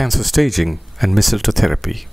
Cancer Staging and Mistletoe Therapy.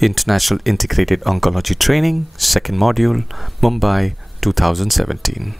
International Integrated Oncology Training, second module, Mumbai 2017.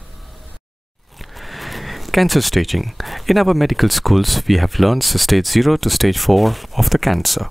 Cancer staging. In our medical schools, we have learned stage 0 to stage 4 of the cancer.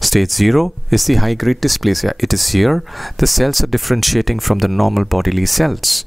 Stage 0 is the high grade dysplasia. It is here the cells are differentiating from the normal bodily cells.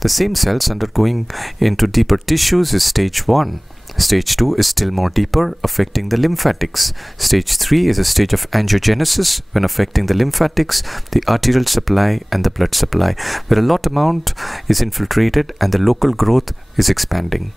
The same cells undergoing into deeper tissues is stage 1. Stage 2 is still more deeper, affecting the lymphatics. Stage 3 is a stage of angiogenesis when affecting the lymphatics, the arterial supply and the blood supply, where a lot amount is infiltrated and the local growth is expanding.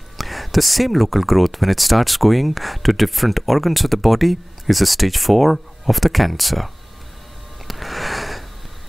The same local growth when it starts going to different organs of the body is a stage 4 of the cancer.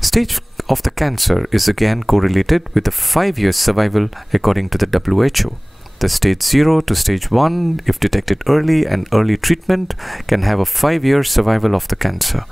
Stage of the cancer is again correlated with the 5 years survival according to the WHO. The stage 0 to stage 1, if detected early and early treatment, can have a 5 year survival of the cancer.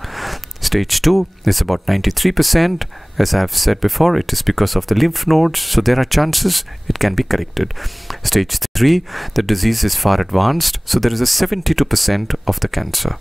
Stage 2 is about 93%. As I have said before, it is because of the lymph nodes, so there are chances it can be corrected. Stage 3, the disease is far advanced, so there is a 72% of the cancer.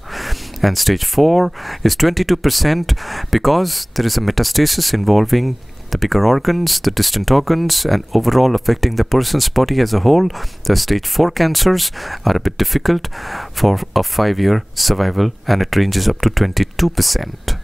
And stage 4 is 22% because there is a metastasis involving the bigger organs, the distant organs, and overall affecting the person's body as a whole, the stage 4 cancers are a bit difficult for a 5 year survival and it ranges up to 22%.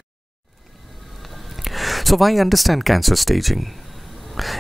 So, why understand cancer staging?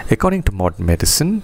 According to modern medicine,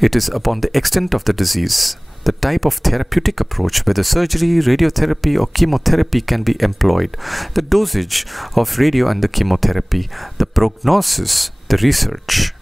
it is upon the extent of the disease the type of therapeutic approach, whether surgery, radiotherapy, or chemotherapy, can be employed, the dosage of radio and the chemotherapy, the prognosis, the research.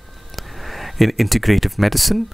In integrative medicine,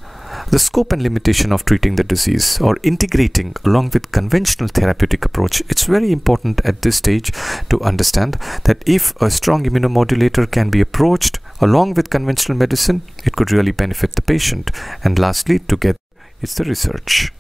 the scope and limitation of treating the disease or integrating along with conventional therapeutic approach. It's very important at this stage to understand that if a strong immunomodulator can be approached along with conventional medicine it could really benefit the patient. And lastly to get it's the research.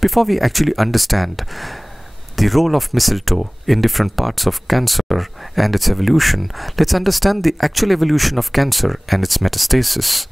Before we actually understand the role of mistletoe in different parts of cancer and its evolution, let's understand the actual evolution of cancer and its metastasis.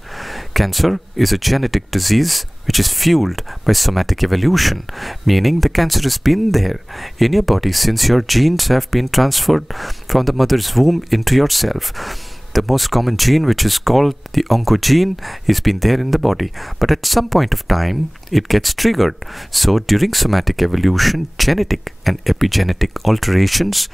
Cancer is a genetic disease which is fueled by somatic evolution, meaning the cancer has been there in your body since your genes have been transferred from the mother's womb into yourself the most common gene which is called the oncogene is been there in the body. But at some point of time it gets triggered. So during somatic evolution genetic and epigenetic alterations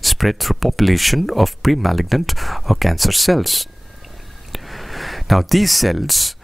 spread through population of pre-malignant or cancer cells. Now these cells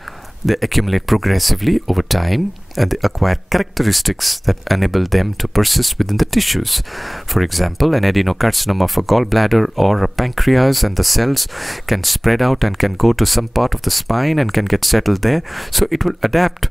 they accumulate progressively over time and they acquire characteristics that enable them to persist within the tissues. For example, an adenocarcinoma of a gallbladder or a pancreas and the cells can spread out and can go to some part of the spine and can get settled there. So it will adapt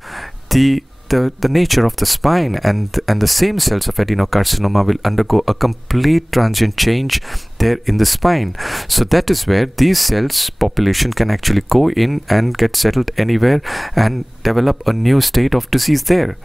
the the, the nature of the spine and and the same cells of adenocarcinoma will undergo a complete transient change there in the spine. So that is where these cells population can actually go in and get settled anywhere and develop a new state of disease there.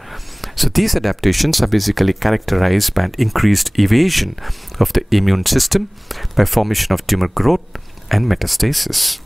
So these adaptations are basically characterized by an increased evasion of the immune system by formation of tumor growth and metastasis.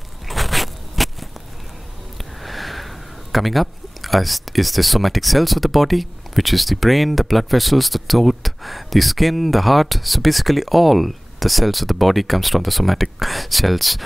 Coming up is the somatic cells of the body which is the brain the blood vessels the tooth the skin the heart. So basically all the cells of the body comes from the somatic cells.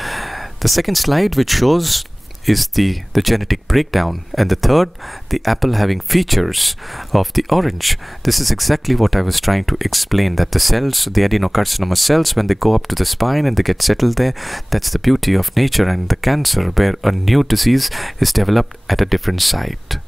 The second slide which shows is the the genetic breakdown. And the third the apple having features of the orange. This is exactly what i was trying to explain that the cells the adenocarcinoma cells when they go up to the spine and they get settled there that's the beauty of nature and the cancer where a new disease is developed at a different site.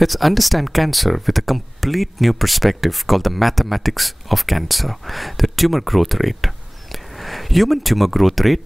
Let's understand cancer with a complete new perspective called the mathematics of cancer, the tumor growth rate. Human tumor growth rate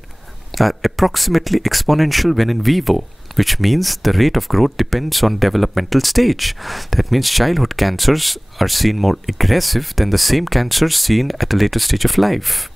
are approximately exponential when in vivo, which means the rate of growth depends on developmental stage. That means childhood cancers are seen more aggressive than the same cancers seen at a later stage of life.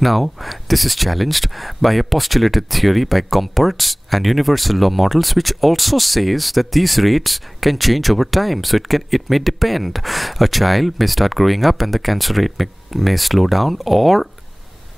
Now, this is challenged by a postulated theory by Gompertz and universal law models which also says that these rates can change over time. So it can it may depend. A child may start growing up and the cancer rate may, may slow down or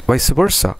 vice versa.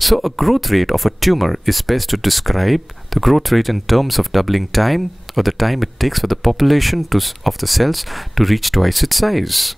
So a growth rate of a tumor is best to describe the growth rate in terms of doubling time or the time it takes for the population to, of the cells to reach twice its size.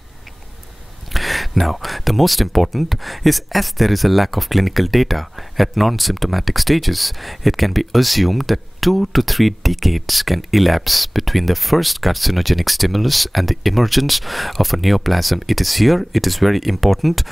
Now, the most important is as there is a lack of clinical data at non-symptomatic stages, it can be assumed that two to three decades can elapse between the first carcinogenic stimulus and the emergence of a neoplasm. It is here, it is very important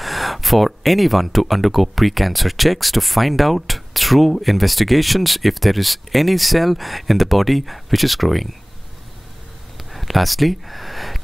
for anyone to undergo pre-cancer checks to find out through investigations if there is any cell in the body which is growing. Lastly,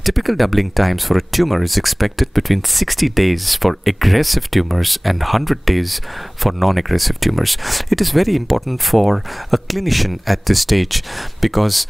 typical doubling times for a tumor is expected between 60 days for aggressive tumors and 100 days for non-aggressive tumors. It is very important for a clinician at this stage because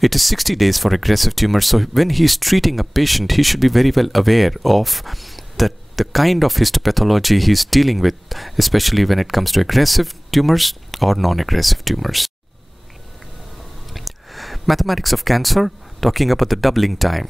it is 60 days for aggressive tumors. So when he is treating a patient, he should be very well aware of the, the kind of histopathology he's dealing with, especially when it comes to aggressive tumors or non-aggressive tumors. Mathematics of cancer talking about the doubling time.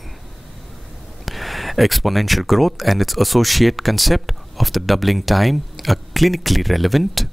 Exponential growth and its associate concept of the doubling time are clinically relevant.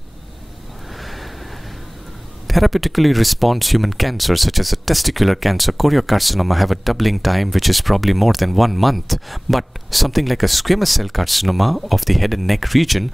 Therapeutically response human cancers such as a testicular cancer, choriocarcinoma have a doubling time which is probably more than one month. But something like a squamous cell carcinoma of the head and neck region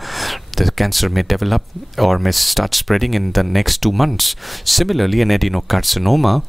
the cancer may develop or may start spreading in the next two months. Similarly, an adenocarcinoma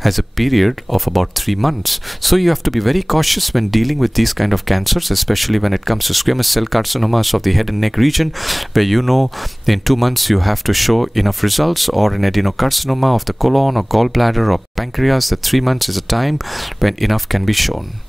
has a period of about three months. So you have to be very cautious when dealing with these kind of cancers, especially when it comes to squamous cell carcinomas of the head and neck region, where you know in two months you have to show enough results, or an adenocarcinoma of the colon or gallbladder or pancreas, that three months is a time when enough can be shown.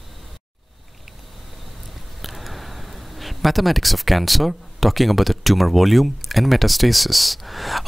Mathematics of cancer talking about the tumor volume and metastasis.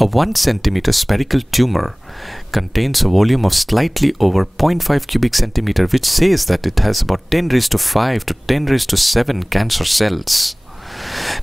A 1 centimeter spherical tumor contains a volume of slightly over 0.5 cubic centimeter which says that it has about 10 raised to 5 to 10 raised to 7 cancer cells.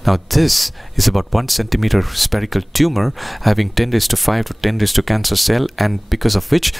Now this is about 1 centimeter spherical tumor having 10 raised to 5 to 10 raised to cancer cell and because of which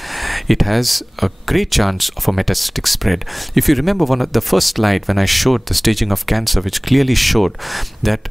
it has a great chance of a metastatic spread. If you remember one of the first slide when I showed the staging of cancer which clearly showed that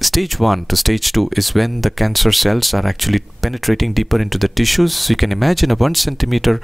stage 1 to stage 2 is when the cancer cells are actually penetrating deeper into the tissues. So you can imagine a 1 centimeter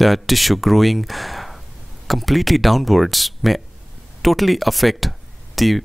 uh, tissue growing completely downwards may totally affect the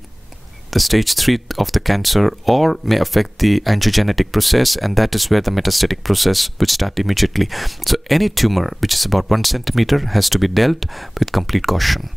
the stage 3 of the cancer or may affect the angiogenetic process and that is where the metastatic process would start immediately. So any tumor which is about 1 centimeter has to be dealt with complete caution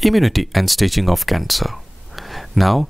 Immunity and staging of cancer. Now,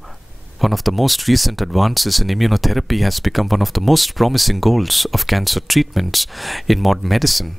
one of the most recent advances in immunotherapy has become one of the most promising goals of cancer treatments in modern medicine.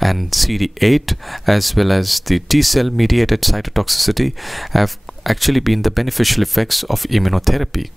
And CD8 as well as the T cell mediated cytotoxicity have actually been the beneficial effects of immunotherapy.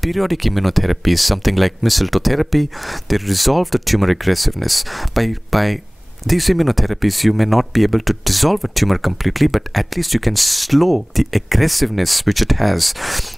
Periodic immunotherapy, something like mistletoe therapy, they resolve the tumor aggressiveness by, by these immunotherapies you may not be able to dissolve a tumor completely but at least you can slow the aggressiveness which it has.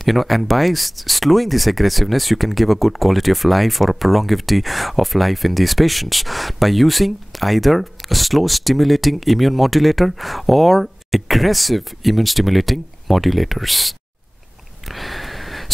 You know and by slowing this aggressiveness you can give a good quality of life or a prolongevity of life in these patients. By using either a slow stimulating immune modulator or aggressive immune stimulating modulators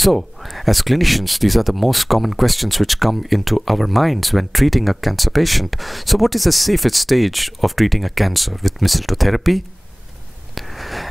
so as clinicians, these are the most common questions which come into our minds when treating a cancer patient. So what is the safest stage of treating a cancer with mistletoe therapy?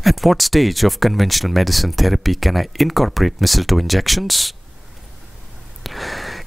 At what stage of conventional medicine therapy can I incorporate mistletoe injections?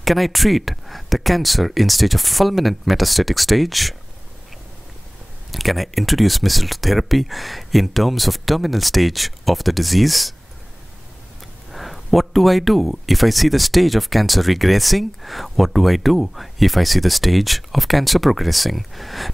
Can I treat the cancer in stage of fulminant metastatic stage? Can I introduce mistletoe therapy in terms of terminal stage of the disease? What do I do if I see the stage of cancer regressing? What do I do if I see the stage of cancer progressing?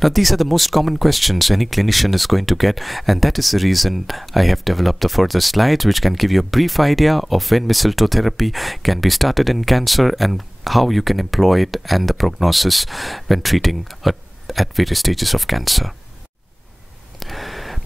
Now, these are the most common questions any clinician is going to get, and that is the reason I have developed the further slides which can give you a brief idea of when mistletoe therapy can be started in cancer and how you can employ it and the prognosis when treating a, at various stages of cancer.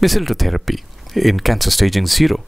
Mistletoe therapy in cancer staging 0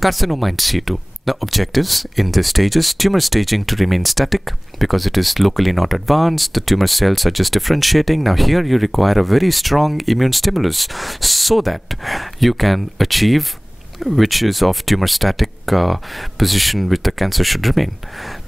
Carcinoma in situ. The objectives in this stage is tumor staging to remain static because it is locally not advanced. The tumor cells are just differentiating. Now here you require a very strong immune stimulus so that you can achieve which is of tumor static uh, position which the cancer should remain.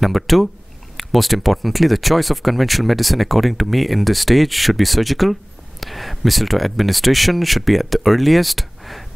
Number two, Most importantly, the choice of conventional medicine, according to me, in this stage should be surgical. Mistletoe administration should be at the earliest.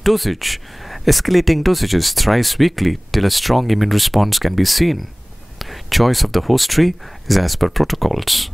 Dosage escalating dosages thrice weekly till a strong immune response can be seen. Choice of the host tree is as per protocols.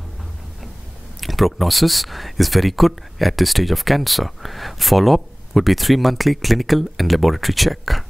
Prognosis is very good at this stage of cancer. Follow up would be three monthly clinical and laboratory check.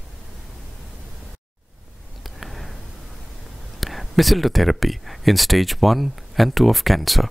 Mistletoe therapy in stage 1 and 2 of cancer.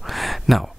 Now,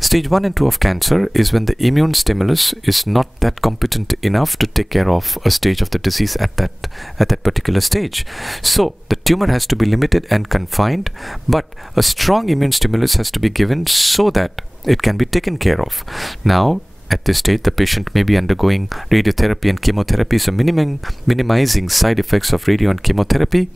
Stage 1 and 2 of cancer is when the immune stimulus is not that competent enough to take care of a stage of the disease at that at that particular stage. So the tumor has to be limited and confined, but a strong immune stimulus has to be given so that it can be taken care of. Now at this stage, the patient may be undergoing radiotherapy and chemotherapy, so minimum, minimizing side effects of radio and chemotherapy.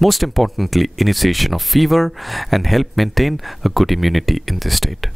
Most importantly, initiation of fever and help maintain a good immunity in this state.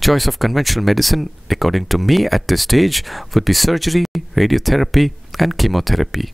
Choice of conventional medicine, according to me at this stage, would be surgery, radiotherapy, and chemotherapy.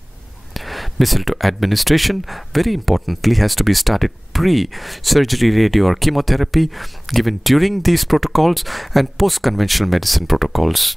Mistletoe administration, very importantly, has to be started pre-surgery radio or chemotherapy given during these protocols and post-conventional medicine protocols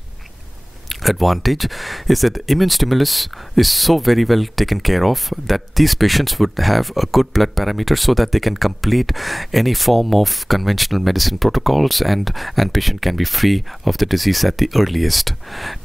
advantage is that the immune stimulus is so very well taken care of that these patients would have a good blood parameter so that they can complete any form of conventional medicine protocols and and patient can be free of the disease at the earliest.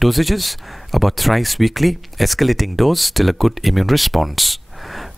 Dosages about thrice weekly escalating dose till a good immune response.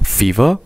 Fever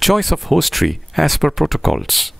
choice of host tree as per protocols.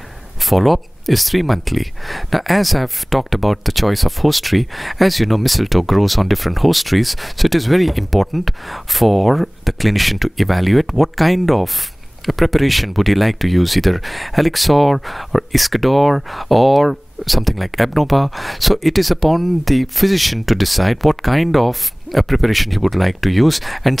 Follow-up is three monthly. Now, as I've talked about the choice of host tree, as you know, mistletoe grows on different host trees, so it is very important for the clinician to evaluate what kind of a preparation would he like to use, either Helixor or Iscador or something like Abnoba. So it is upon the physician to decide what kind of a preparation he would like to use. And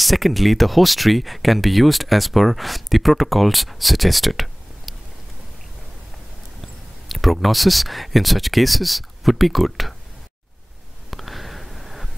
secondly, the host tree can be used as per the protocols suggested prognosis in such cases would be good.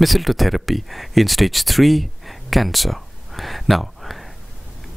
Mistletoe therapy in stage 3 cancer. Now,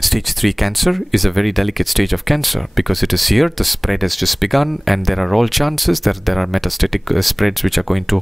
stage 3 cancer is a very delicate stage of cancer because it is here the spread has just begun and there are all chances that there are metastatic uh, spreads which are going to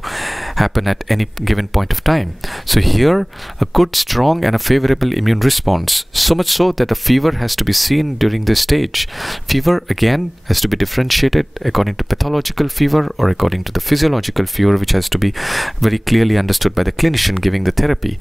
happen at any given point of time. So here a good strong and a favorable immune response. So much so that a fever has to be seen during this stage. Fever again has to be differentiated according to pathological fever or according to the physiological fever which has to be very clearly understood by the clinician giving the therapy.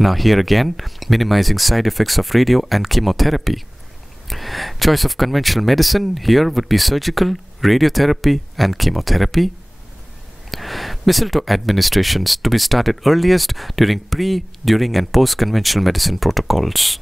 Now here again minimizing side effects of radio and chemotherapy. Choice of conventional medicine here would be surgical, radiotherapy, and chemotherapy. Mistletoe administrations to be started earliest during pre, during, and post conventional medicine protocols.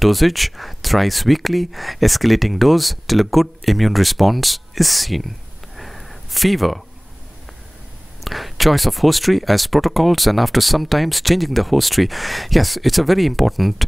Dosage thrice weekly, escalating dose till a good immune response is seen. Fever choice of host tree as protocols and after some times changing the host tree yes it's a very important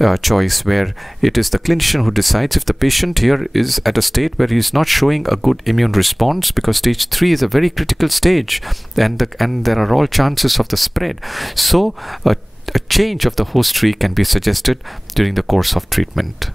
uh, choice where it is the clinician who decides if the patient here is at a state where he is not showing a good immune response because stage 3 is a very critical stage and the, and there are all chances of the spread. So a, a change of the host tree can be suggested during the course of treatment.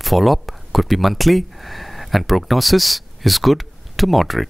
Follow-up could be monthly and prognosis is good to moderate.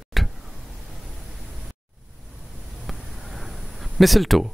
Mistletoe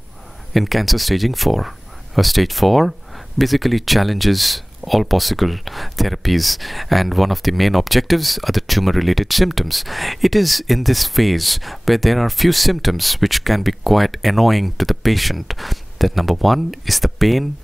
in cancer staging 4 uh, stage 4 basically challenges all possible therapies and one of the main objectives are the tumor related symptoms. It is in this phase where there are few symptoms which can be quite annoying to the patient. That number one is the pain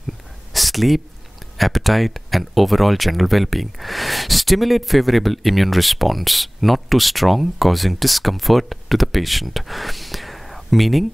sleep appetite and overall general well-being. Stimulate favorable immune response not too strong causing discomfort to the patient. Meaning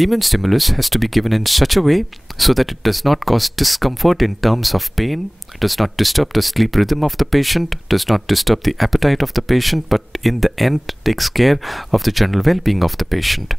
Immune stimulus has to be given in such a way so that it does not cause discomfort in terms of pain, does not disturb the sleep rhythm of the patient, does not disturb the appetite of the patient, but in the end takes care of the general well-being of the patient.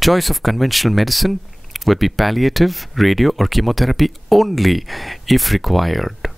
Choice of conventional medicine would be palliative, radio or chemotherapy only if required.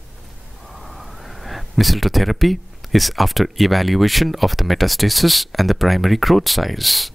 Mistletoe therapy is after evaluation of the metastasis and the primary growth size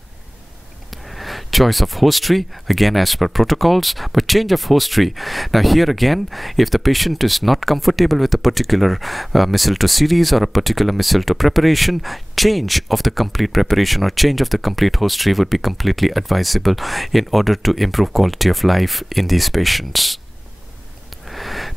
choice of host tree again as per protocols but change of host tree now here again if the patient is not comfortable with a particular uh, mistletoe series or a particular mistletoe preparation change of the complete preparation or change of the complete host tree would be completely advisable in order to improve quality of life in these patients.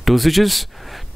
Dosages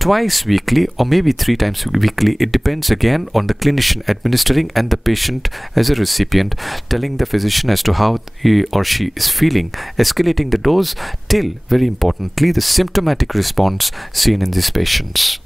twice weekly or maybe three times weekly. It depends again on the clinician administering and the patient as a recipient telling the physician as to how he or she is feeling, escalating the dose till, very importantly, the symptomatic response seen in these patients.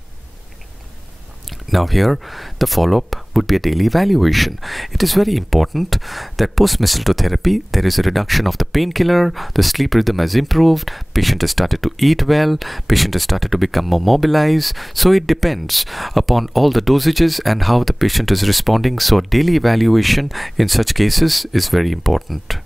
Now here the follow-up would be a daily evaluation. It is very important that post mistletoe therapy there is a reduction of the painkiller, the sleep rhythm has improved, patient has started to eat well, patient has started to become more mobilized. So it depends upon all the dosages and how the patient is responding. So daily evaluation in such cases is very important.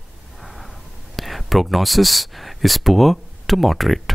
Prognosis is poor to moderate.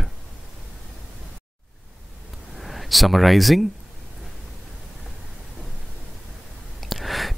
Summarizing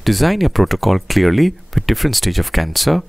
Design your protocol clearly with different stage of cancer.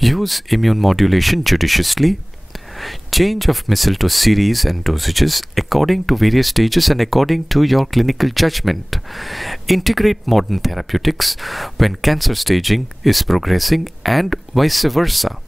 Use immune modulation judiciously. Change of mistletoe series and dosages according to various stages and according to your clinical judgment. Integrate modern therapeutics when cancer staging is progressing and vice versa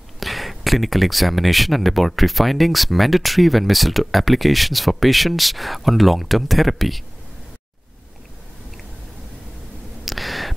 clinical examination and laboratory findings mandatory when mistletoe applications for patients on long-term therapy.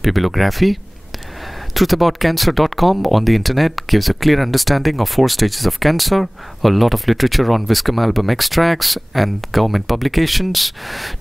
Bibliography Truthaboutcancer.com on the internet gives a clear understanding of four stages of cancer, a lot of literature on Viscum album extracts and government publications,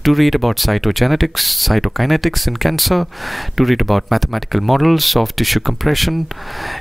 to read about cytogenetics, cytokinetics in cancer, to read about mathematical models of tissue compression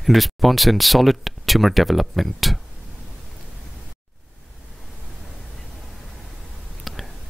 in response in solid tumor development.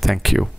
Thank you.